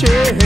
share.